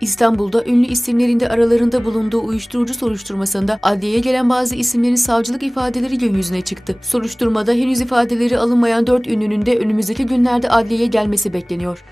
İstanbul'da ünlü isimlerinde aralarında bulunduğu uyuşturucu soruşturmasında adliyeye gelen bazı isimlerin savcılık ifadeleri gün yüzüne çıktı. Soruşturmada henüz ifadeleri alınmayan 4 ünlünün de önümüzdeki günlerde adliyeye gelmesi bekleniyor.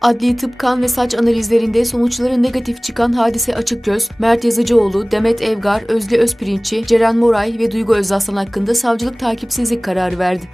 Adli tıp kan ve saç analizlerinde sonuçları negatif çıkan Hadise Açıkgöz, Mert Yazıcıoğlu, Demet Evgar, Özge Özpirinççi, Ceren Moray ve Duygu Özaslan hakkında savcılık takipsizlik kararı verdi.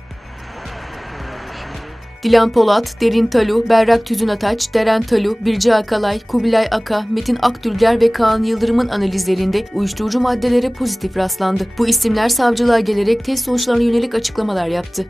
Dilan Polat, Derin Talu, Berrak Tüzün Ataç, Deren Talu, Birce Akalay, Kubilay Aka, Metin Akdülger ve Kaan Yıldırım'ın analizlerinde uyuşturucu maddelere pozitif rastlandı. Bu isimler savcılığa gelerek test sonuçlarına yönelik açıklamalar yaptı.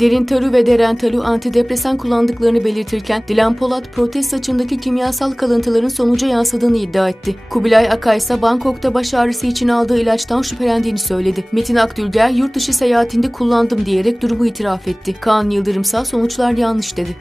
Derin Taru ve Deren Taru antidepresan kullandıklarını belirtirken Dilan Polat protez saçındaki kimyasal kalıntıların sonuca yansıdığını iddia etti. Kubilay Akay ise Bangkok'ta baş ağrısı için aldığı ilaçtan şüphelendiğini söyledi. Metin Akdülger yurt dışı seyahatinde kullandım diyerek durumu itiraf etti. Kaan Yıldırım ise sonuçlar yanlış dedi.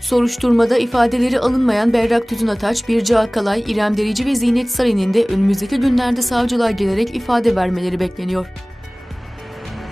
Soruşturmada ifadeleri alınmayan Berrak Tüzün Ataç, Birce Akalay, İrem Derici ve Zinet Sarı'nın de önümüzdeki günlerde savcılığa gelerek ifade vermeleri bekleniyor.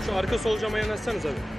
Şu arka sol yanaşsanız abi.